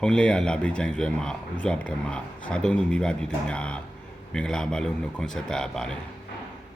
ဟုံးလက်ရလာပေးကြိုင်ဆွဲမှာဥစွာပထမစားသုံးသူမိဘပြည်သူများအားမင်္ဂလာပါလို့နှုတ်ခွန်းဆက်တာပါတယ်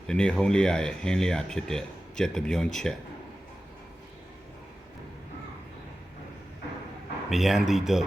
ဒီနေ့ဟုံးလက်ရရဲ့ဟင်းလက်ရဖြစ်တဲ့ကြက်တပြုံးချက်မယန်းသီးတော့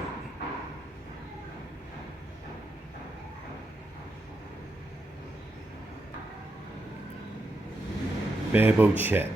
ပဲပုတ်ချက်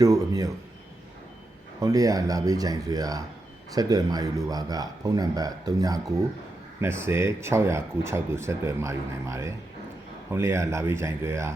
တို့အမြုပ်ဖုန်းလေးရလာပေးကြိုင်ဆိုရာဆက်သွယ်မာယူလိုပါကဖုန်းနံပါတ်39 20 696တို့ဆက်သွယ်မာယူနိုင်ပါတယ်ဖုန်းလေးရလာပေးကြိုင်ဆိုရာ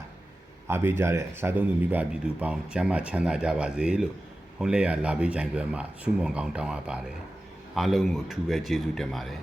အားပေးကြတဲ့စားသုံးသူမိဘပြည်သူပေါင်းကျမ်းမာချမ်းသာကြပါစေလို့ဖုန်းလေးရလာပေးကြိုင်ဆိုမှာဆုမွန်ကောင်းတောင်းအပ်ပါတယ်အားလုံးကိုအထူးပဲကျေးဇူးတင်ပါတယ်